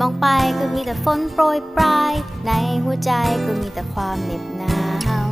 มองไปก็มีแต่ฝนโปรยปลาย ในหัวใจก็มีแต่ความเหน็บหนาว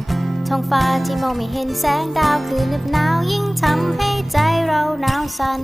ท้องฟ้าที่มองไม่เห็นแสงดาวคือเหน็บหนาวยิ่งทำให้ใจเราหนาวสั่น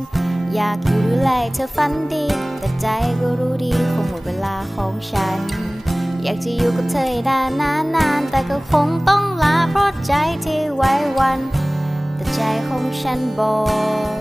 อยากอยู่ดูแลเธอฝันดี แต่ใจก็รู้ดีคงหมดเวลาของฉัน อยากจะอยู่กับเธอให้นานนานนานแต่ก็คงต้องลาเพราะใจที่ไว้วัน แต่ใจของฉันบอก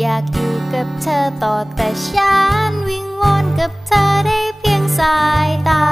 อยากอยู่กับเธอต่อแต่ฉันวิ่ง วอนกับเธอได้เพียงสายตา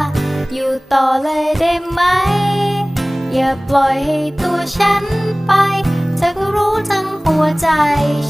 อยู่ต่อเลยได้ไหม อย่าปล่อยให้ตัวฉันไป เธอก็รู้ทั้งหัวใจ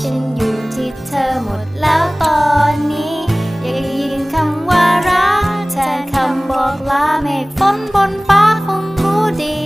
ฉันอยู่ที่เธอหมดแล้วตอนนี้ อยากได้ยินคำว่ารักแทนคำบอกลาเมฆฝนบนฟ้าคงรู้ดี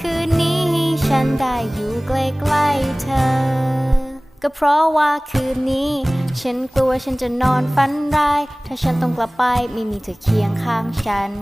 คืนนี้ฉันได้อยู่ใกล้ๆเธอ ก็เพราะว่าคืนนี้ ฉันกลัวฉันจะนอนฝันร้าย ถ้าฉันต้องกลับไปไม่มีเธอเคียงข้างฉัน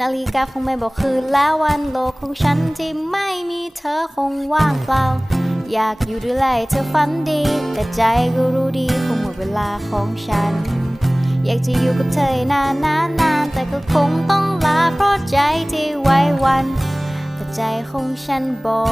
นาฬิกาคงไม่บอกคืนแล้ววันโลกของฉันที่ไม่มีเธอคงว่างเปล่า อยากอยู่ดูแลเธอฝันดี แต่ใจก็รู้ดีคงหมดเวลาของฉัน อยากจะอยู่กับเธอนานนานนานแต่ก็คงต้องลาเพราะใจที่ไว้วัน แต่ใจของฉันบอ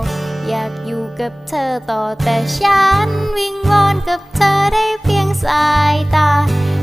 ก อยากอยู่กับเธอต่อแต่ฉันวิงวอนกับเธอได้เพียงสายตา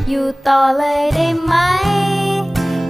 อยู่ต่อเลยได้ไหม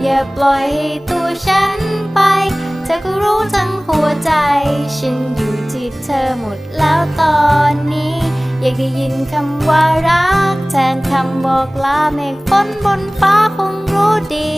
อย่าปล่อยให้ตัวฉันไป เธอก็รู้ทั้งหัวใจ ฉันอยู่ที่เธอหมดแล้วตอนนี้ อยากได้ยินคำว่ารัก แทนคำบอกลาเมฆฝนบนฟ้าคงรู้ดี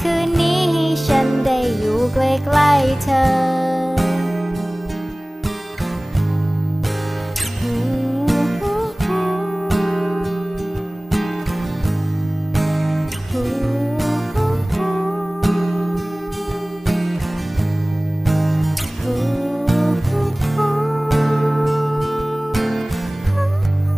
คืนนี้ให้ฉันได้อยู่ใกล้ๆเธอ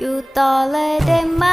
อยู่ต่อเลยได้ไหม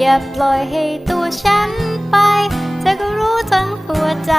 อย่าปล่อยให้ตัวฉันไป เธอก็รู้ทั้งหัวใจ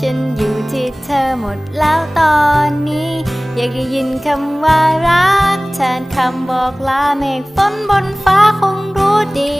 ฉันอยู่ที่เธอหมดแล้วตอนนี้ อยากได้ยินคำว่ารัก แทนคำบอกลาเมฆฝนบนฟ้าคงรู้ดี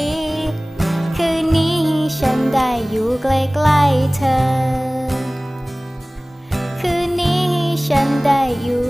คืนนี้ฉันได้อยู่ใกล้ๆเธอ คืนนี้ฉันได้อยู่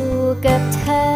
กับเธอ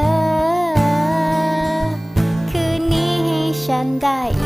คื